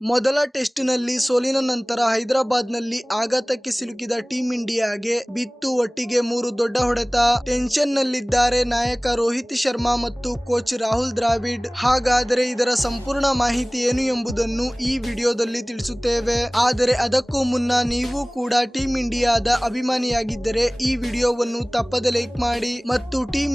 ಮೊದಲ ಟೆಸ್ಟ್ನಲ್ಲಿ ಸೋಲಿನ ನಂತರ ಹೈದರಾಬಾದ್ನಲ್ಲಿ ಆಘಾತಕ್ಕೆ ಸಿಲುಕಿದ ಟೀಂ ಇಂಡಿಯಾಗೆ ಬಿತ್ತು ಒಟ್ಟಿಗೆ ಮೂರು ದೊಡ್ಡ ಹೊಡೆತ. ಟೆನ್ಷನ್ನಲ್ಲಿದ್ದಾರೆ ನಾಯಕ ರೋಹಿತ್ ಶರ್ಮಾ ಮತ್ತು ಕೋಚ್ ರಾಹುಲ್ ದ್ರಾವಿಡ್. ಹಾಗಾದರೆ ಇದರ ಸಂಪೂರ್ಣ ಮಾಹಿತಿ ಏನು ಎಂಬುದನ್ನು ಈ ವಿಡಿಯೋದಲ್ಲಿ ತಿಳಿಸುತ್ತೇವೆ. ಆದರೆ ಅದಕ್ಕೂ ಮುನ್ನ ನೀವು ಕೂಡ ಟೀಂ ಇಂಡಿಯಾದ ಅಭಿಮಾನಿಯಾಗಿದ್ದರೆ ಈ ವಿಡಿಯೋವನ್ನು ತಪ್ಪದೆ ಲೈಕ್ ಮಾಡಿ. ಮತ್ತು ಟೀಂ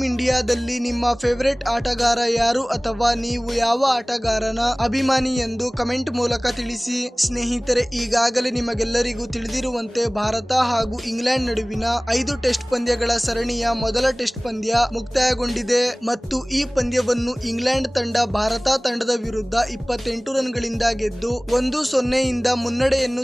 ಇಂಡಿಯಾದಲ್ಲಿ ನಿಮ್ಮ ಫೇವರೆಟ್ ಆಟಗಾರ ಯಾರು ಅಥವಾ ನೀವು ಯಾವ ಆಟಗಾರನ ಅಭಿಮಾನಿ ಎಂದು ಕಮೆಂಟ್ ಮೂಲಕ ತಿಳಿಸಿ, ಸ್ನೇಹಿತರೆ, ಈಗಾಗಲೇ ನಿಮಗೆಲ್ಲರಿಗೂ ತಿಳಿದಿರುವಂತೆ ಭಾರತ ಹಾಗೂ ಇಂಗ್ಲೆಂಡ್ ನಡುವಿನ ಐದು ಟೆಸ್ಟ್ ಪಂದ್ಯಗಳ ಸರಣಿಯ ಮೊದಲ ಟೆಸ್ಟ್ ಪಂದ್ಯ ಮುಕ್ತಾಯಗೊಂಡಿದೆ ಮತ್ತು ಈ ಪಂದ್ಯವನ್ನು ಇಂಗ್ಲೆಂಡ್ ತಂಡ ಭಾರತ ತಂಡದ ವಿರುದ್ಧ ಇಪ್ಪತ್ತೆಂಟು ರನ್ಗಳಿಂದ ಗೆದ್ದು ಒಂದು ಸೊನ್ನೆಯಿಂದ ಮುನ್ನಡೆಯನ್ನು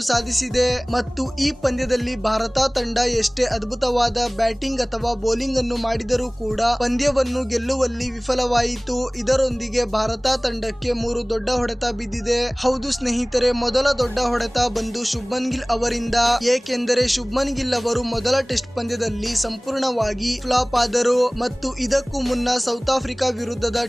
ಸಾಧಿಸಿದೆ. ಮತ್ತು ಈ ಪಂದ್ಯದಲ್ಲಿ ಭಾರತ ತಂಡ ಎಷ್ಟೇ ಅದ್ಭುತವಾದ ಬ್ಯಾಟಿಂಗ್ ಅಥವಾ ಬೌಲಿಂಗ್ ಅನ್ನು ಮಾಡಿದರೂ ಕೂಡ ಪಂದ್ಯವನ್ನು ಗೆಲ್ಲುವಲ್ಲಿ ವಿಫಲವಾಯಿತು. ಇದರೊಂದಿಗೆ ಭಾರತ ತಂಡಕ್ಕೆ ಮೂರು ದೊಡ್ಡ ಹೊಡೆತ ಬಿದ್ದಿದೆ. ಹೌದು ಸ್ನೇಹಿತರೆ, ಮೊದಲ ದೊಡ್ಡ ಹೊಡೆತ ಬಂದು ಶುಭ್ಮನ್ ಗಿಲ್ ಅವರಿಂದ. ಏಕೆಂದರೆ ಶುಭ್ಮನ್ ಗಿಲ್ ಅವರು ಮೊದಲ ಟೆಸ್ಟ್ ಪಂದ್ಯದಲ್ಲಿ ಸಂಪೂರ್ಣವಾಗಿ ಫ್ಲಾಪ್ ಆದರು. ಮತ್ತು ಇದಕ್ಕೂ ಮುನ್ನ ಸೌತ್ ಆಫ್ರಿಕಾ ವಿರುದ್ಧದ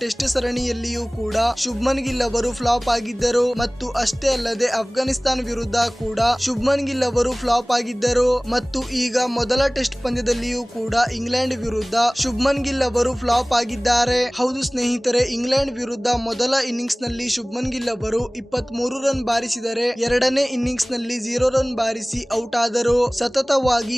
ಟೆಸ್ಟ್ ಸರಣಿಯಲ್ಲಿಯೂ ಕೂಡ ಶುಭ್ಮನ್ ಗಿಲ್ ಅವರು ಫ್ಲಾಪ್ ಆಗಿದ್ದರು. ಮತ್ತು ಅಷ್ಟೇ ಅಲ್ಲದೆ ಅಫ್ಘಾನಿಸ್ತಾನ್ ವಿರುದ್ಧ ಕೂಡ ಶುಭ್ಮನ್ ಗಿಲ್ ಅವರು ಫ್ಲಾಪ್ ಆಗಿದ್ದರು. ಮತ್ತು ಈಗ ಮೊದಲ ಟೆಸ್ಟ್ ಪಂದ್ಯದಲ್ಲಿಯೂ ಕೂಡ ಇಂಗ್ಲೆಂಡ್ ವಿರುದ್ಧ ಶುಭ್ಮನ್ ಗಿಲ್ ಅವರು ಫ್ಲಾಪ್ ಆಗಿದ್ದಾರೆ. ಹೌದು ಸ್ನೇಹಿತರೆ, ಇಂಗ್ಲೆಂಡ್ ವಿರುದ್ಧ ಮೊದಲ ಇನ್ನಿಂಗ್ಸ್ನಲ್ಲಿ ಶುಭ್ಮನ್ ಗಿಲ್ ಅವರು ಇಪ್ಪತ್ತ್ ಮೂರು ರನ್ ಬಾರಿಸಿದರೆ ಎರಡನೇ ಇನ್ನಿಂಗ್ಸ್ನಲ್ಲಿ ಜೀರೋ ರನ್ ಬಾರಿಸಿ ಔಟ್ ಆದರು ಸತತವಾಗಿ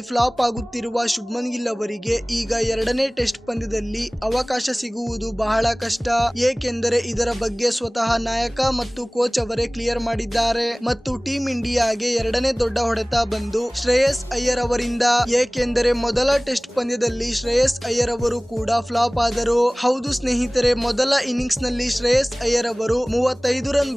ಫ್ಲಾಪ್ ಆಗುತ್ತಿರುವ ಶುಭ್ಮನ್ ಗಿಲ್ ಅವರಿಗೆ ಈಗ ಎರಡನೇ ಟೆಸ್ಟ್ ಪಂದ್ಯದಲ್ಲಿ ಅವಕಾಶ ಸಿಗುವುದು ಬಹಳ ಕಷ್ಟ. ಏಕೆಂದರೆ ಇದರ ಬಗ್ಗೆ ಸ್ವತಃ ನಾಯಕ ಮತ್ತು ಕೋಚ್ ಅವರೇ ಕ್ಲಿಯರ್ ಮಾಡಿದ್ದಾರೆ. ಮತ್ತು ಟೀಂ ಇಂಡಿಯಾಗೆ ಎರಡನೇ ದೊಡ್ಡ ಹೊಡೆತ ಬಂದು ಶ್ರೇಯಸ್ ಅಯ್ಯರ್ ಅವರಿಂದ. ಏಕೆಂದರೆ ಮೊದಲ ಟೆಸ್ಟ್ ಪಂದ್ಯದಲ್ಲಿ ಶ್ರೇಯಸ್ ಅಯ್ಯರ್ ಅವರು ಕೂಡ ಫ್ಲಾಪ್ ಆದರು ಹೌದು ಸ್ನೇಹಿತರೆ, ಮೊದಲ ಇನ್ನಿಂಗ್ಸ್ನಲ್ಲಿ ಶ್ರೇಯಸ್ ಅಯ್ಯರ್ ಅವರು ಮೂವತ್ತೈದು ರನ್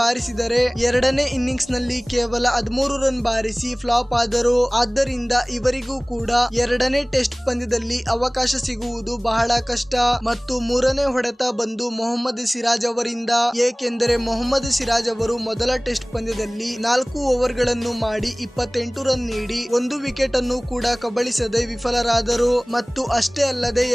ಬಾರಿಸಿದರೆ ಎರಡನೇ ಇನ್ನಿಂಗ್ಸ್ನಲ್ಲಿ ಕೇವಲ ಹದಿಮೂರು ರನ್ ಬಾರಿಸಿ ಫ್ಲಾಪ್ ಆದರು. ಆದ್ದರಿಂದ ಇವರಿಗೂ ಕೂಡ ಎರಡನೇ ಟೆಸ್ಟ್ ಪಂದ್ಯದಲ್ಲಿ ಅವಕಾಶ ಸಿಗುವುದು ಬಹಳ ಕಷ್ಟ. ಮತ್ತು ಮೂರನೇ ಹೊಡೆತ ಬಂದು ಮೊಹಮ್ಮದ್ ಸಿರಾಜ್ ಅವರಿಂದ. ಏಕೆಂದರೆ ಮೊಹಮ್ಮದ್ ಸಿರಾಜ್ ಅವರು ಮೊದಲ ಟೆಸ್ಟ್ ಪಂದ್ಯದಲ್ಲಿ ನಾಲ್ಕು ಓವರ್ಗಳನ್ನು ಮಾಡಿ ಇಪ್ಪತ್ತೆಂಟು ರನ್ ನೀಡಿ ಒಂದು ವಿಕೆಟ್ ಅನ್ನು ಕೂಡ ಕಬಳಿಸದೆ ವಿಫಲರಾದರು. ಮತ್ತು ಅಷ್ಟೇ ಅಲ್ಲದೆ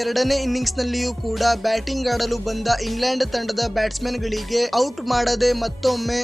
ಎರಡನೇ ಇನ್ನಿಂಗ್ಸ್ ನಲ್ಲಿಯೂ ಕೂಡ ಬ್ಯಾಟಿಂಗ್ ಆಡಲು ಬಂದ ಇಂಗ್ಲೆಂಡ್ ತಂಡದ ಬ್ಯಾಟ್ಸ್ಮನ್ ಗಳಿಗೆ ಔಟ್ ಮಾಡದೆ ಮತ್ತೊಮ್ಮೆ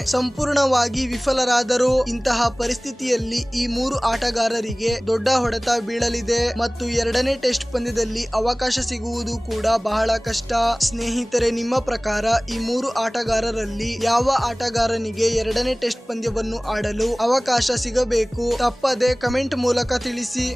ಸಂಪೂರ್ಣವಾಗಿ ವಿಫಲರಾದರೂ ಇಂತಹ ಪರಿಸ್ಥಿತಿಯಲ್ಲಿ ಈ ಮೂರು ಆಟಗಾರರಿಗೆ ದೊಡ್ಡ ಹೊಡೆತ ಬೀಳಲಿದೆ ಮತ್ತು ಎರಡನೇ ಟೆಸ್ಟ್ ಪಂದ್ಯದಲ್ಲಿ ಅವಕಾಶ ಸಿಗುವುದು ಕೂಡ ಬಹಳ ಕಷ್ಟ. ಸ್ನೇಹಿತರೆ, ನಿಮ್ಮ ಪ್ರಕಾರ ಈ ಮೂರು ಆಟಗಾರರಲ್ಲಿ ಯಾವ ಆಟಗಾರನಿಗೆ ಎರಡನೇ ಟೆಸ್ಟ್ ಪಂದ್ಯವನ್ನು ಆಡಲು ಅವಕಾಶ ಸಿಗಬೇಕು? ತಪ್ಪದೆ ಕಮೆಂಟ್ ಮೂಲಕ ತಿಳಿಸಿ.